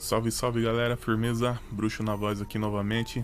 Salve, salve galera, firmeza, bruxo na voz aqui novamente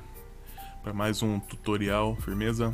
para mais um tutorial, firmeza.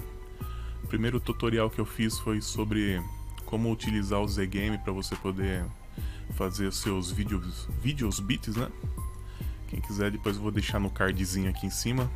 O primeiro tutorial que eu fiz foi sobre como utilizar o Z-Game para você poder fazer seus vídeos, vídeos bits, né? Quem quiser depois eu vou deixar no cardzinho aqui em cima,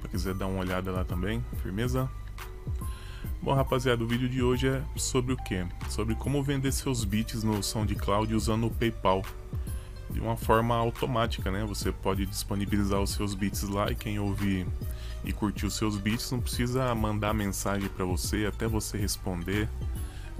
para quiser dar uma olhada lá também, firmeza. Bom, rapaziada, o vídeo de hoje é sobre o que? Sobre como vender seus bits no SoundCloud usando o PayPal de uma forma automática, né? Você pode disponibilizar os seus bits lá e quem ouvir e curtir os seus bits não precisa mandar mensagem para você até você responder,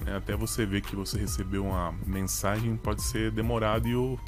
né? até você ver que você recebeu uma mensagem pode ser demorado e o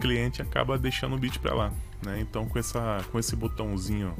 cliente acaba deixando o bit para lá, né? Então com essa com esse botãozinho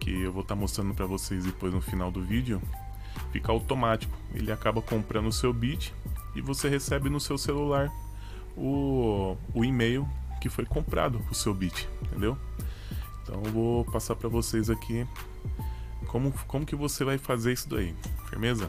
que eu vou estar tá mostrando para vocês depois no final do vídeo, fica automático. Ele acaba comprando o seu bit e você recebe no seu celular o, o e-mail que foi comprado o seu bit, entendeu? Então eu vou passar para vocês aqui como, como que você vai fazer isso daí, firmeza?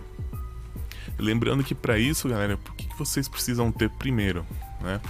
Lembrando que para isso, galera, o que, vocês precisam ter primeiro, né?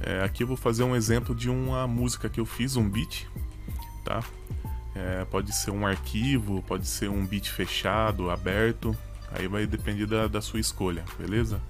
É, aqui eu vou fazer um exemplo de uma música que eu fiz, um beat, tá? É, pode ser um arquivo, pode ser um beat fechado, aberto, Aí vai depender da, da sua escolha, beleza?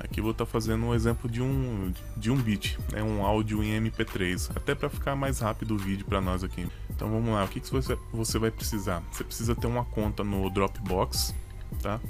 Aqui vou estar tá fazendo um exemplo de um, de um beat, né? um áudio em MP3, até para ficar mais rápido o vídeo para nós aqui. Então vamos lá, o que, que você, você vai precisar? Você precisa ter uma conta no Dropbox, tá?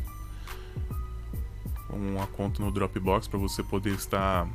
Uma conta no Dropbox para você poder estar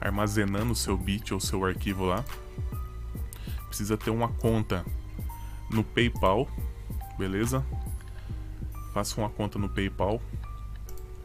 armazenando o seu beat ou seu arquivo lá. Precisa ter uma conta no PayPal, beleza? Faça uma conta no PayPal.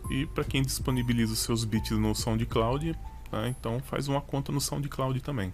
E para quem disponibiliza os seus bits no SoundCloud, tá? então faz uma conta no SoundCloud também.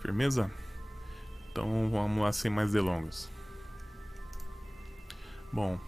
Firmeza? Então vamos lá sem mais delongas. Bom,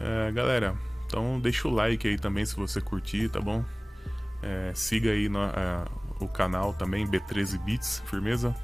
é, galera, então deixa o like aí também se você curtir, tá bom? É, siga aí no, é, o canal também, B13 Bits, firmeza?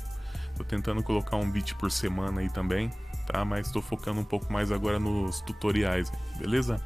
Tô tentando colocar um beat por semana aí também tá? Mas estou focando um pouco mais agora nos tutoriais, beleza?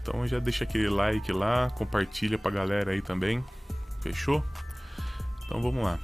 Então já deixa aquele like lá, compartilha pra galera aí também, fechou? Então vamos lá.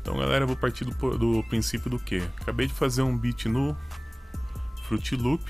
Então galera, eu vou partir do, do princípio do que? Acabei de fazer um beat no Fruit Loop,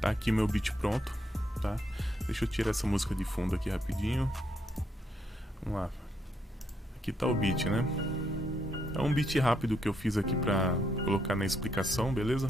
tá aqui meu beat pronto, tá? Deixa eu tirar essa música de fundo aqui rapidinho. Vamos lá. Aqui tá o beat, né? É um beat rápido que eu fiz aqui para colocar na explicação, beleza?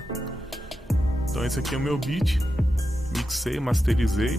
Então esse aqui é o meu beat, mixei, masterizei,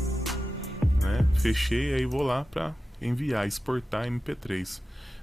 né? Fechei, aí vou lá para enviar, exportar MP3,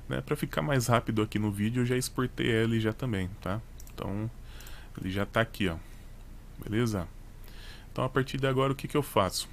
né? Para ficar mais rápido aqui no vídeo, eu já exportei ele já também, tá? Então ele já tá aqui, ó. Beleza? Então a partir de agora o que que eu faço?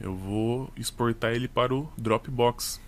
Eu vou exportar ele para o Dropbox.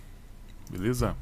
Beleza?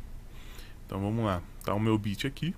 Então vamos lá. Tá o meu beat aqui.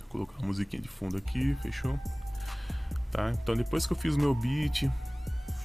Vou colocar a musiquinha de fundo aqui, fechou? Tá? Então depois que eu fiz o meu beat,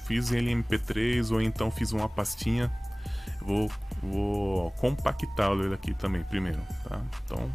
fiz ele em MP3 ou então fiz uma pastinha, vou, vou compactá-lo aqui também primeiro, tá? Então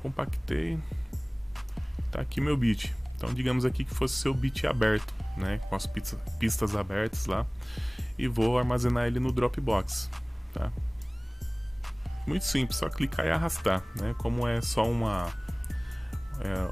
compactei. Tá aqui meu beat. Então digamos aqui que fosse seu beat aberto, né, com as pistas abertas lá, e vou armazenar ele no Dropbox, tá? Muito simples, só clicar e arrastar, né? Como é só uma é,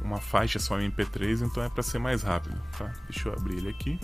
uma faixa só MP3, então é para ser mais rápido, tá? Deixa eu abrir ele aqui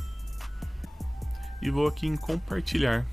e vou aqui em compartilhar.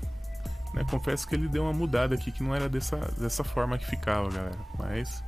Né? Confesso que ele deu uma mudada aqui que não era dessa dessa forma que ficava, galera. Mas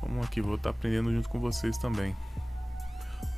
vamos aqui, vou estar tá aprendendo junto com vocês também.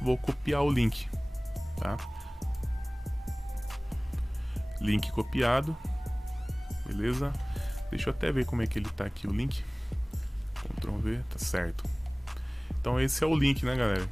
Vou copiar o link, tá? Link copiado, beleza? Deixa eu até ver como é que ele tá aqui o link. Ctrl V, tá certo. Então esse é o link, né, galera?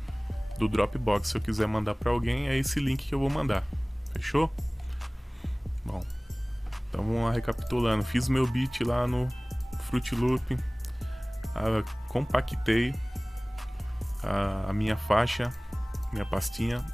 Do Dropbox. Se eu quiser mandar para alguém, é esse link que eu vou mandar. Fechou? Bom. Então vamos lá recapitulando. Fiz meu beat lá no Fruit Loop. Ah, compactei a, a, minha faixa, minha pastinha.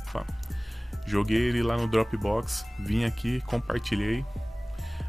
Joguei ele lá no Dropbox. Vim aqui, compartilhei.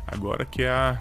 Agora que é a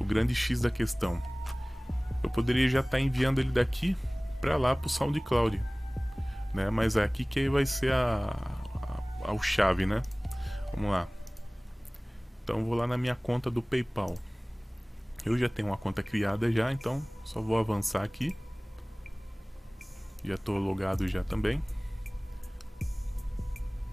o grande X da questão. Eu poderia já estar tá enviando ele daqui para lá para o SoundCloud, né? Mas é aqui que vai ser a, a, a, chave, né? Vamos lá. Então vou lá na minha conta do PayPal. Eu já tenho uma conta criada já, então só vou avançar aqui. Já estou logado já também.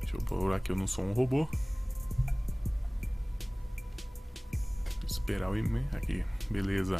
Deixa eu provar que eu não sou um robô. Esperar o e-mail aqui, beleza.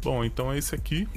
Bom, então esse aqui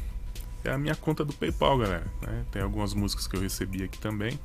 é a minha conta do PayPal, galera. Né? Tem algumas músicas que eu recebi aqui também,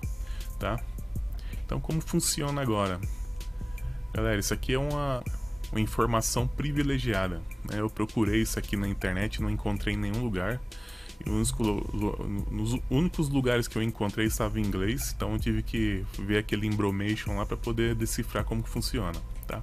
tá? Então como funciona agora? Galera, isso aqui é uma, uma informação privilegiada. Né? Eu procurei isso aqui na internet, não encontrei em nenhum lugar. Os nos únicos lugares que eu encontrei estava em inglês, então eu tive que ver aquele embromation lá para poder decifrar como que funciona, tá?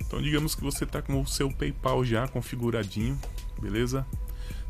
Então digamos que você está com o seu PayPal já configuradinho, beleza?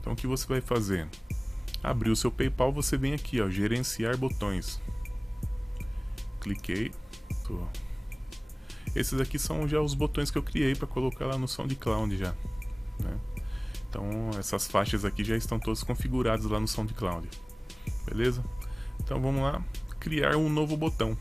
Então o que você vai fazer? Abrir o seu PayPal, você vem aqui, ó, gerenciar botões. Cliquei, tô esses aqui são já os botões que eu criei para colocar lá no SoundCloud já. Né? Então essas faixas aqui já estão todas configuradas lá no SoundCloud. Beleza? Então vamos lá, criar um novo botão.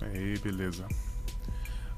Aí, beleza.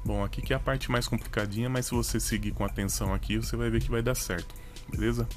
Bom, aqui que é a parte mais complicadinha, mas se você seguir com atenção aqui, você vai ver que vai dar certo. Beleza?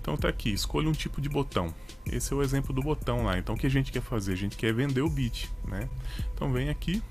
Então tá aqui, escolha um tipo de botão. Esse é o exemplo do botão lá. Então o que a gente quer fazer? A gente quer vender o beat, né? Então vem aqui,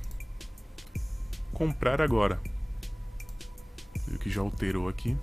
comprar agora. Viu que já alterou aqui.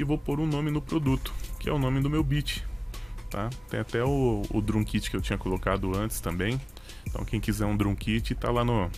E vou pôr um nome no produto, que é o nome do meu beat. Tá? Tem até o, o drum kit que eu tinha colocado antes também. Então quem quiser um drum kit tá lá no,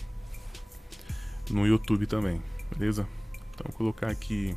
no YouTube também, beleza? Então vou colocar aqui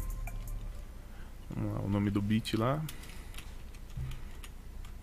lá, o nome do beat lá.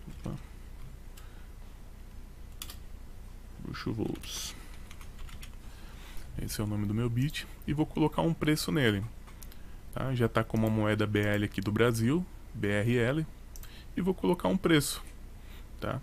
Opa. Bruxo. Esse é o nome do meu beat. E vou colocar um preço nele. Tá? Já está com uma moeda BL aqui do Brasil, BRL. E vou colocar um preço. Tá?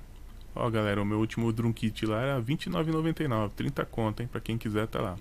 Ó galera, o meu último drum kit lá era R$29,99, 30 conto, hein? Pra quem quiser tá lá.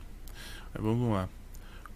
Mas vamos lá.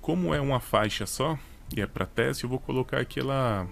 Como é uma faixa só, e é para teste, eu vou colocar aqui ela...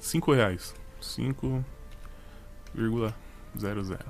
5 reais. 5,00.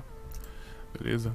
Beleza?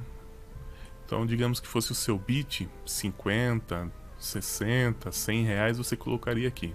Então, digamos que fosse o seu bit, 50, 60, 100 reais, você colocaria aqui.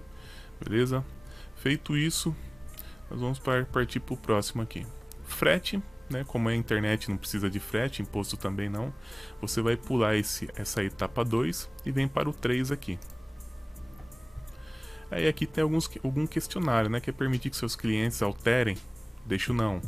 Beleza? Feito isso, nós vamos partir para o próximo aqui. Frete, né? Como é internet, não precisa de frete, imposto também não. Você vai pular esse, essa etapa 2 e vem para o 3 aqui. Aí aqui tem alguns, algum questionário, né? Que é permitir que seus clientes alterem. Deixa o não.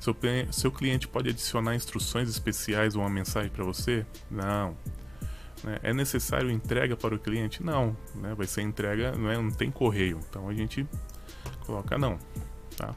Seu, seu cliente pode adicionar instruções especiais ou uma mensagem para você? Não. Né? É necessário entrega para o cliente? Não. Né? Vai ser entrega, não, é, não tem correio. Então a gente coloca não. Tá?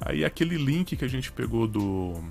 Aí aquele link que a gente pegou do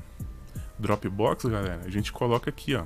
Dropbox, galera, a gente coloca aqui, ó.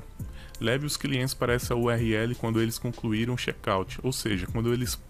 Leve os clientes para essa URL quando eles concluíram o checkout. Ou seja, quando eles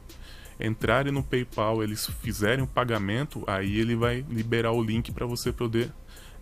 entrarem no PayPal, eles fizerem o pagamento, aí ele vai liberar o link para você poder.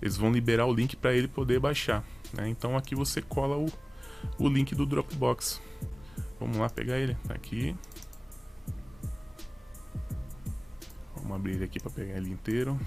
Eles vão liberar o link para ele poder baixar. Né? Então aqui você cola o, o link do Dropbox. Vamos lá pegar ele. Aqui. Vamos abrir ele aqui para pegar ele inteiro.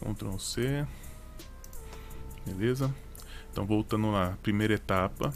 Ctrl C. Beleza? Então voltando lá, primeira etapa.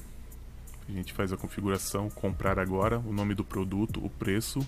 A gente faz a configuração, comprar agora, o nome do produto, o preço,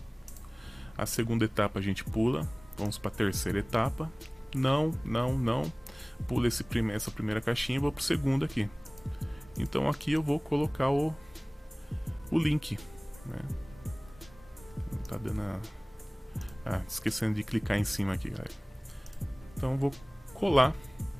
a segunda etapa a gente pula, vamos para a terceira etapa. Não, não, não. Pula esse essa primeira caixinha e vou para o segundo aqui. Então aqui eu vou colocar o, o link. Né? Tá dando a... Ah, esquecendo de clicar em cima aqui, galera. Então eu vou colar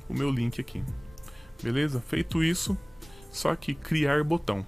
o meu link aqui. Beleza? Feito isso, só que criar botão.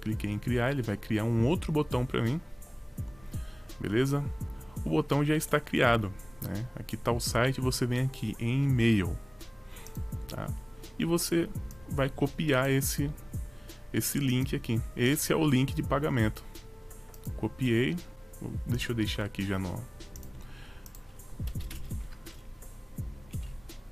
Cliquei em criar, ele vai criar um outro botão para mim beleza? O botão já está criado, né? Aqui está o site, você vem aqui em e-mail, tá? E você vai copiar esse esse link aqui. Esse é o link de pagamento. Copiei. Deixa eu deixar aqui já no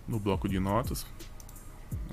no bloco de notas,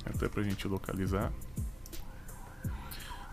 até para a gente localizar,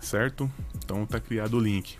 certo? Então está criado o link.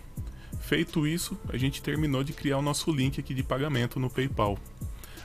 Feito isso, a gente terminou de criar o nosso link aqui de pagamento no PayPal.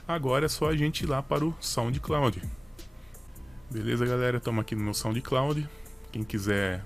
Agora é só a gente ir lá para o SoundCloud. Beleza, galera? Estamos aqui no meu SoundCloud. Quem quiser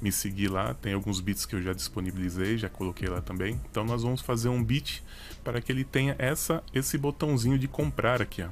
me seguir lá. Tem alguns beats que eu já disponibilizei, já coloquei lá também. Então nós vamos fazer um beat para que ele tenha essa, esse botãozinho de comprar aqui, ó.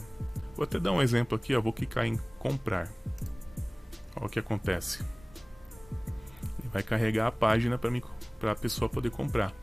Vou até dar um exemplo aqui, ó. Vou clicar em comprar. Olha o que acontece. Ele vai carregar a página para a pessoa poder comprar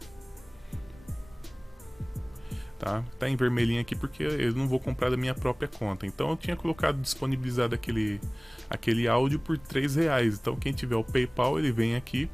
tá? Tá em vermelhinho aqui porque eu não vou comprar da minha própria conta. Então eu tinha colocado disponibilizado aquele, aquele áudio por 3 reais. Então quem tiver o PayPal, ele vem aqui,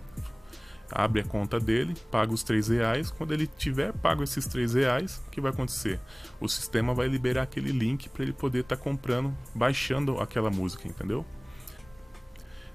abre a conta dele, paga os 3 reais. Quando ele tiver pago esses 3 reais, o que vai acontecer? O sistema vai liberar aquele link para ele poder estar tá comprando, baixando aquela música, entendeu?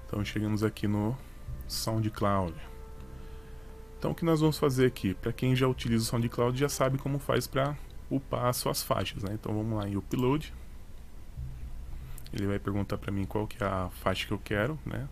Então chegamos aqui no SoundCloud. Então o que nós vamos fazer aqui? Para quem já utiliza o SoundCloud já sabe como faz para upar suas faixas, né? Então vamos lá em upload. Ele vai perguntar para mim qual que é a faixa que eu quero, né?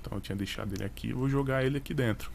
Então eu tinha deixado ele aqui, vou jogar ele aqui dentro.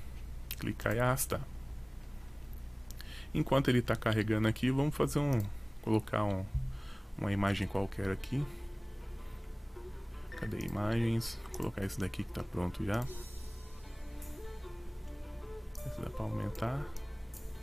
Clicar e arrastar. Enquanto ele está carregando aqui, vamos fazer um colocar um, uma imagem qualquer aqui. Cadê imagens? Vou colocar esse daqui que está pronto já. Dá para aumentar.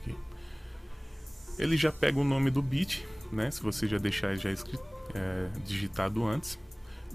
Aqui. Ele já pega o nome do beat, né? Se você já deixar já escrito, é, digitado antes.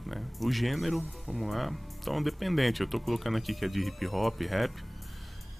Né? O gênero, vamos lá. Então, dependente. Eu estou colocando aqui que é de hip hop, rap,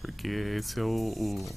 porque esse é o, o,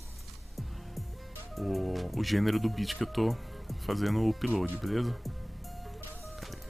o, o gênero do beat que eu estou fazendo o upload, beleza?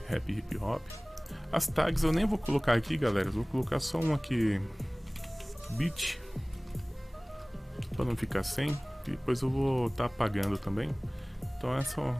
Rap hip hop. As tags eu nem vou colocar aqui, galera. Eu vou colocar só um aqui. Beat para não ficar sem. Depois eu vou estar tá apagando também. Então é só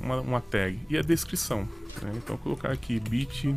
uma, uma tag. E a descrição. Né? Então colocar aqui bit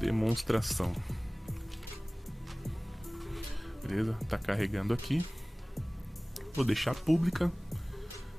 demonstração. Beleza? Tá carregando aqui. Vou deixar pública.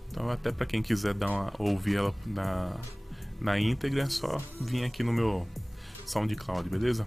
Então até para quem quiser dar uma, ouvir ela na, na íntegra, é só vir aqui no meu SoundCloud, beleza?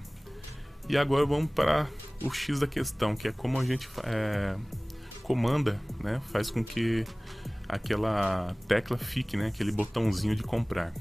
E agora vamos para o X da questão, que é como a gente é, comanda, né? Faz com que aquela tecla fique, né? Aquele botãozinho de comprar.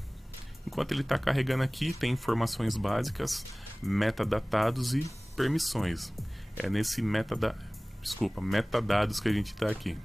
Enquanto ele está carregando aqui, tem informações básicas, metadatados e permissões. É nesse metada, desculpa, metadados que a gente está aqui.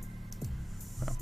Tá?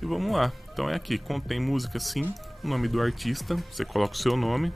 E vamos lá. Então é aqui, contém música sim, o nome do artista, você coloca o seu nome,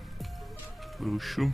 bruxo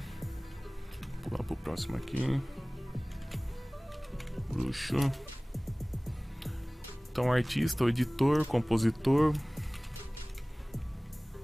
pular pro próximo aqui. Bruxo. Então, artista, editor, compositor.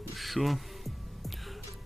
Bruxo.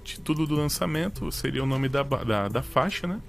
Título do lançamento seria o nome da, da, da faixa, né?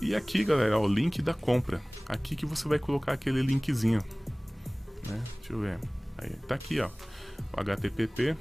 E aqui, galera, o link da compra. Aqui que você vai colocar aquele linkzinho. Né? Deixa eu ver. Aí, tá aqui, ó. O HTTP,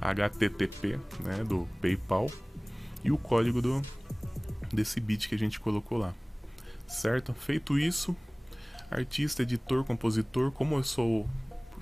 HTTP, né, do PayPal e o código do desse beat que a gente colocou lá. Certo? Feito isso, artista, editor, compositor, como eu sou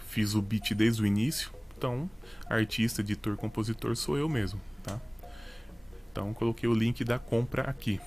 fiz o beat desde o início, então artista, editor, compositor sou eu mesmo, tá? Então coloquei o link da compra aqui.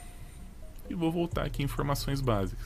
E vou voltar aqui em informações básicas.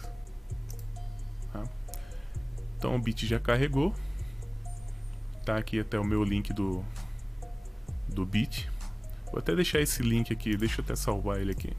Tá? Então o beat já carregou. Tá aqui até o meu link do do beat. Vou até deixar esse link aqui, deixa eu até salvar ele aqui.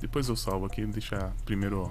Depois eu salvo aqui, deixar primeiro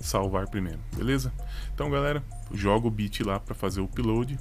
salvar primeiro, beleza? Então, galera, joga o beat lá para fazer o upload.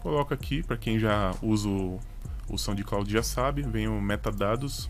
Coloca aqui, para quem já usa o, o SoundCloud já sabe, vem o metadados.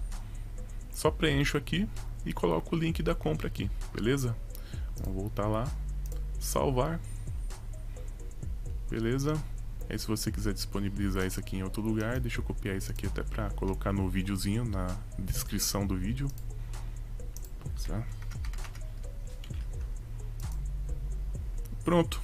Só preencho aqui e coloco o link da compra aqui, beleza? Vamos voltar lá, salvar. Beleza? Aí se você quiser disponibilizar isso aqui em outro lugar, deixa eu copiar isso aqui até para colocar no videozinho, na descrição do vídeo. Pronto.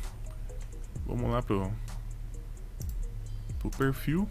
Vamos lá pro, pro perfil.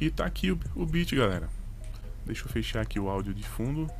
E tá aqui o, o beat, galera. Deixa eu fechar aqui o áudio de fundo.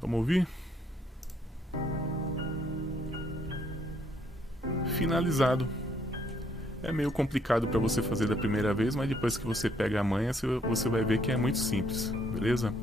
Vamos ouvir? Finalizado. É meio complicado para você fazer da primeira vez, mas depois que você pega a manha, você vai ver que é muito simples, beleza?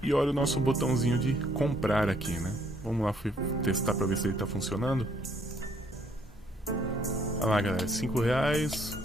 E olha o nosso botãozinho de comprar aqui, né? Vamos lá testar para ver se ele está funcionando. Olha lá, galera, 5 reais.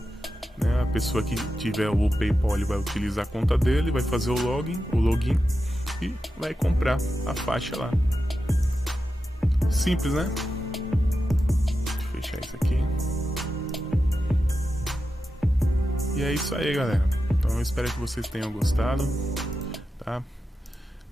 Né? A pessoa que tiver o PayPal ele vai utilizar a conta dele, vai fazer o login, o login e vai comprar a faixa lá. Simples, né? E é isso aí, galera. Então eu espero que vocês tenham gostado, tá?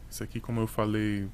Isso aqui, como eu falei,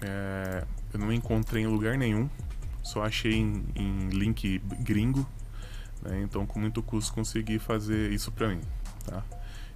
é, eu não encontrei em lugar nenhum, só achei em, em link gringo, né? Então com muito custo consegui fazer isso pra mim, tá?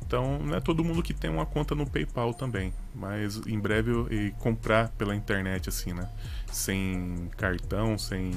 Então não é todo mundo que tem uma conta no PayPal também, mas em breve eu e comprar pela internet assim, né? Sem cartão, sem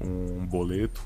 um boleto,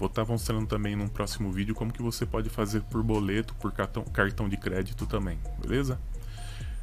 Vou estar tá mostrando também num próximo vídeo como que você pode fazer por boleto, por cartão, cartão de crédito também, beleza?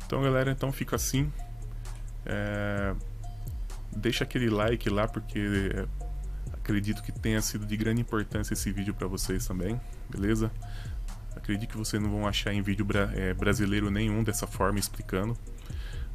Então galera, então fica assim. É... Deixa aquele like lá porque é... acredito que tenha sido de grande importância esse vídeo para vocês também, beleza? Acredito que vocês não vão achar em vídeo bra... é, brasileiro nenhum dessa forma explicando.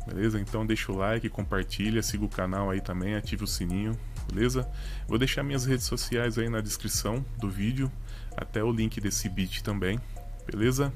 Beleza? Então deixa o like, compartilha, siga o canal aí também, ative o sininho beleza? Vou deixar minhas redes sociais aí na descrição do vídeo, até o link desse beat também, beleza?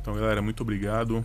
Então galera, muito obrigado,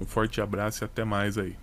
um forte abraço e até mais aí.